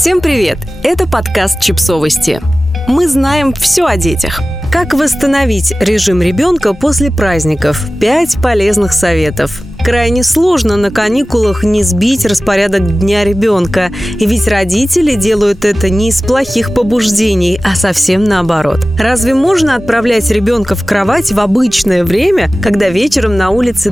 Всем привет! Это подкаст «Чипсовости». Мы знаем все о детях. Как восстановить режим ребенка после праздников? Пять полезных советов крайне сложно на каникулах не сбить распорядок дня ребенка. И ведь родители делают это не из плохих побуждений, а совсем наоборот. Разве можно отправлять ребенка в кровать в обычное время, когда вечером на улице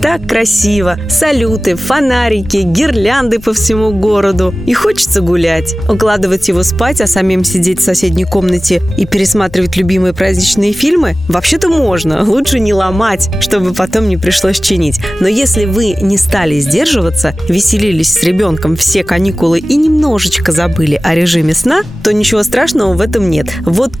так красиво? Салюты, фонарики, гирлянды по всему городу. И хочется гулять. Укладывать его спать, а самим сидеть в соседней комнате и пересматривать любимые праздничные фильмы? Вообще-то можно. Лучше не ломать, чтобы потом не пришлось чинить. Но если вы не стали сдерживаться, веселились с ребенком все каникулы и немножечко забыли о режиме сна, то ничего страшного в этом нет. Вот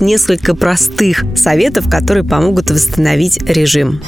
несколько простых советов, которые помогут восстановить режим.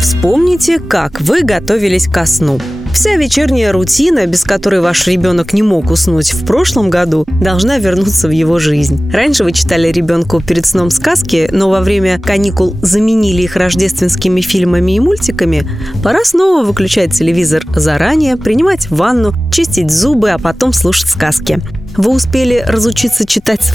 Вспомните, как вы готовились ко сну. Вся вечерняя рутина, без которой ваш ребенок не мог уснуть в прошлом году, должна вернуться в его жизнь. Раньше вы читали ребенку перед сном сказки, но во время каникул заменили их рождественскими фильмами и мультиками. Пора снова выключать телевизор заранее, принимать ванну, чистить зубы, а потом слушать сказки. Вы успели разучиться читать с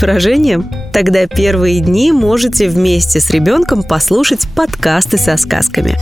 выражением? Тогда первые дни можете вместе с ребенком послушать подкасты со сказками.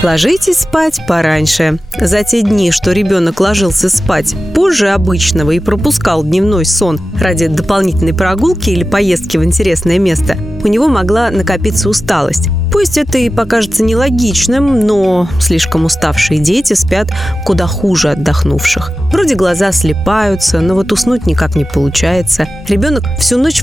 Ложитесь спать пораньше. За те дни, что ребенок ложился спать позже обычного и пропускал дневной сон ради дополнительной прогулки или поездки в интересное место, у него могла накопиться усталость. Пусть это и покажется нелогичным, но слишком уставшие дети спят куда хуже отдохнувших. Вроде глаза слепаются, но вот уснуть никак не получается. Ребенок всю ночь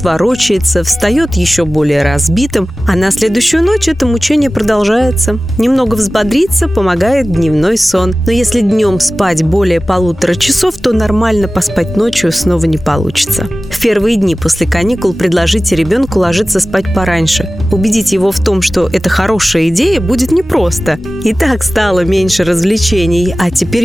ворочается, встает еще более разбитым, а на следующую ночь это мучение продолжается. Немного взбодриться помогает дневной сон. Но если днем спать более полутора часов, то нормально поспать ночью снова не получится. В первые дни после каникул предложите ребенку ложиться спать пораньше. Убедить его в том, что это хорошая идея, будет непросто. И так стало меньше развлечений, а теперь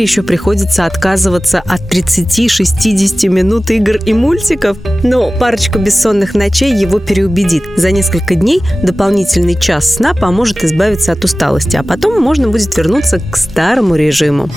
еще приходится отказываться от 30-60 минут игр и мультиков. Но парочка бессонных ночей его переубедит. За несколько дней дополнительный час сна поможет избавиться от усталости, а потом можно будет вернуться к старому режиму.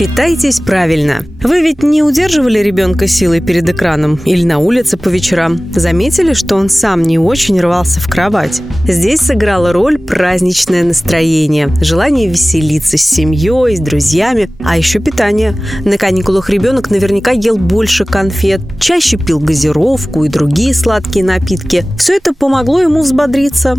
Питайтесь правильно. Вы ведь не удерживали ребенка силой перед экраном или на улице по вечерам. Заметили, что он сам не очень рвался в кровать. Здесь сыграла роль праздничное настроение, желание веселиться с семьей, с друзьями, а еще питание. На каникулах ребенок наверняка ел больше конфет, чаще пил газировку и другие сладкие напитки. Все это помогло ему взбодриться,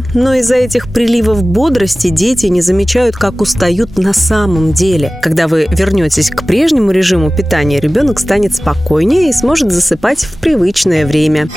но из-за этих приливов бодрости дети не замечают, как устают на самом деле. Когда вы вернете вернетесь к прежнему режиму питания, ребенок станет спокойнее и сможет засыпать в привычное время.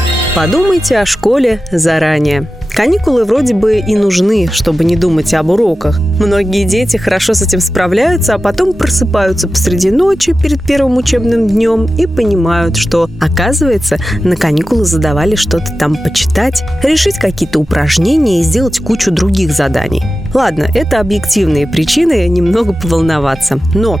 Подумайте о школе заранее. Каникулы вроде бы и нужны, чтобы не думать об уроках. Многие дети хорошо с этим справляются, а потом просыпаются посреди ночи перед первым учебным днем и понимают, что, оказывается, на каникулы задавали что-то там почитать, решить какие-то упражнения и сделать кучу других заданий. Ладно, это объективные причины немного поволноваться. Но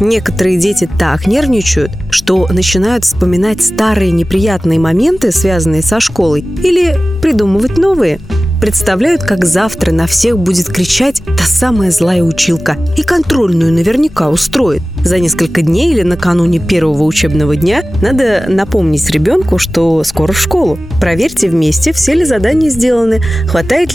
некоторые дети так нервничают, что начинают вспоминать старые неприятные моменты, связанные со школой, или придумывать новые представляют, как завтра на всех будет кричать та самая злая училка. И контрольную наверняка устроит. За несколько дней или накануне первого учебного дня надо напомнить ребенку, что скоро в школу. Проверьте вместе, все ли задания сделаны, хватает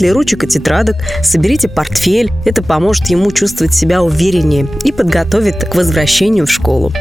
ли ручек и тетрадок, соберите портфель. Это поможет ему чувствовать себя увереннее и подготовит к возвращению в школу.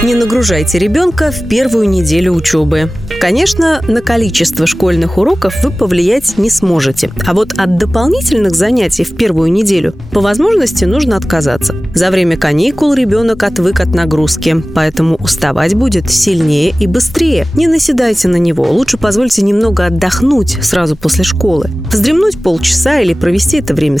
Не нагружайте ребенка в первую неделю учебы. Конечно, на количество школьных уроков вы повлиять не сможете. А вот от дополнительных занятий в первую неделю по возможности нужно отказаться. За время каникул ребенок отвык от нагрузки, поэтому уставать будет сильнее и быстрее. Не наседайте на него, лучше позвольте немного отдохнуть сразу после школы. Вздремнуть полчаса или провести это время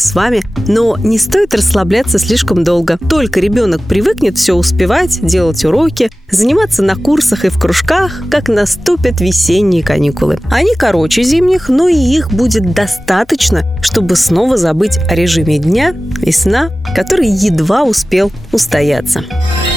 с вами, но не стоит расслабляться слишком долго. Только ребенок привыкнет все успевать, делать уроки, заниматься на курсах и в кружках, как наступят весенние каникулы. Они короче зимних, но и их будет достаточно, чтобы снова забыть о режиме дня и сна, который едва успел устояться.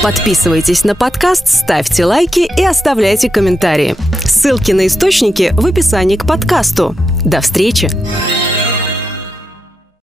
Подписывайтесь на подкаст, ставьте лайки и оставляйте комментарии. Ссылки на источники в описании к подкасту. До встречи!